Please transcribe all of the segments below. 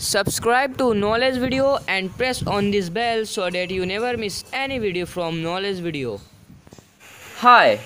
Subscribe to Knowledge Video and press on this bell so that you never miss any video from Knowledge Video. Hi,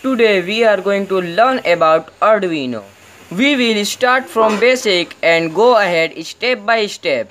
today we are going to learn about Arduino. We will start from basic and go ahead step by step.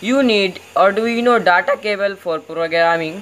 You need Arduino data cable for programming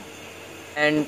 and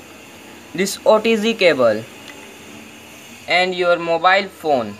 this OTG cable and your mobile phone.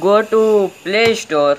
Go to Play Store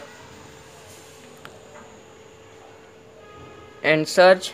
and search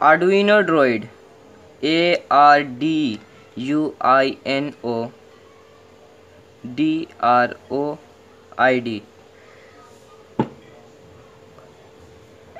Arduino Droid. A R D U I N O D R O I D.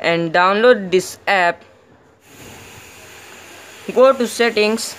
And download this app. Go to settings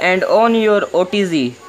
and on your OTG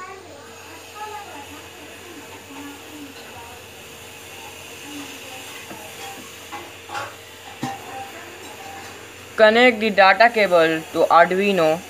connect the data cable to Arduino.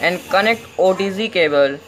And connect OTG cable.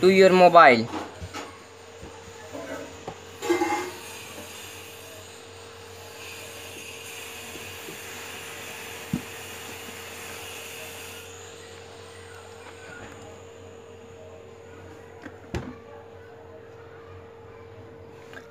To your mobile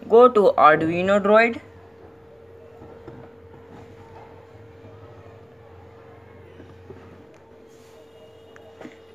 go to Arduino Droid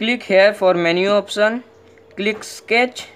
click here for menu option. Click sketch.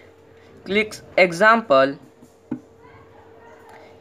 Click example.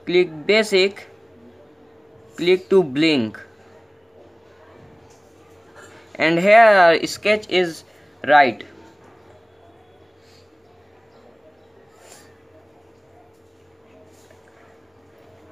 Click basic. Click to blink. And here sketch is right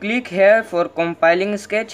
click here for compiling sketch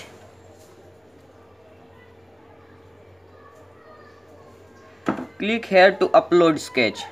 click here to upload sketch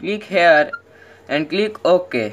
click here and click ok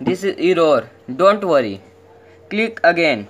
this is error don't worry click again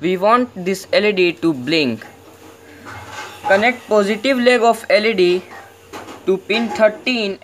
we want this LED to blink. Connect positive leg of LED to pin 13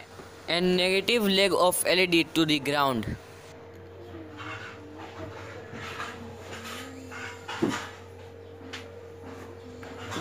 and negative leg of LED to the ground.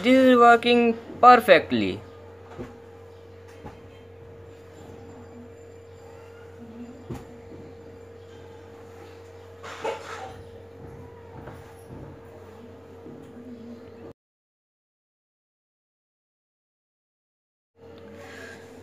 This is working perfectly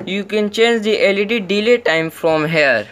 you can change the LED delay time from here.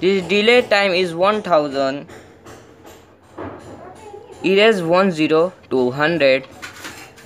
This delay time is 1000 erase 10 to 100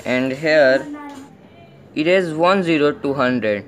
and here erase 10 to 100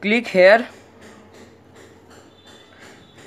click here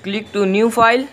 click to new file.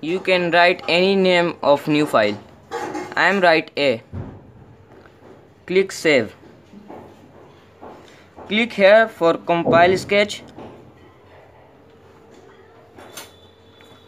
You can write any name of new file. I am write A. Click save. Click here for compile sketch.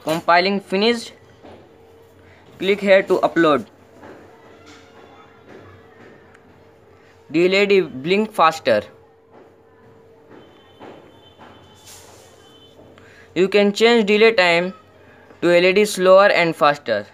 Compiling finished. Click here to upload LED blink faster? You can change delay time to LED slower and faster.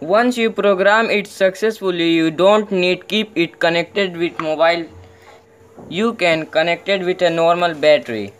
Once you program it successfully you don't need keep it connected with mobile. You can connect it with a normal battery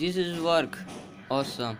This is work. Awesome.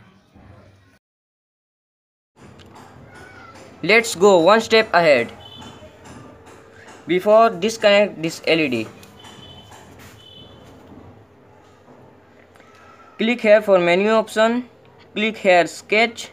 Let's go one step ahead. Before disconnect this LED. Click here for menu option. Click here sketch.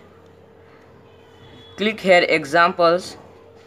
Click here examples.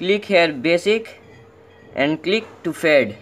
Click here basic and click to fade.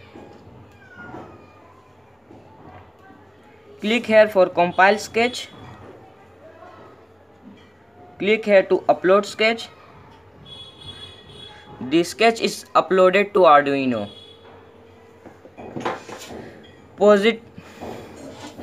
Click here for compile sketch. Click here to upload sketch. The sketch is uploaded to Arduino. Posit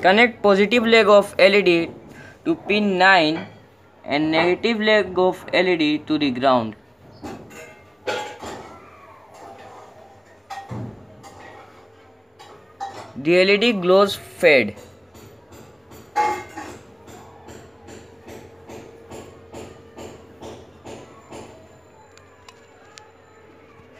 connect positive leg of LED to pin 9 and negative leg of LED to the ground. The LED glows fade.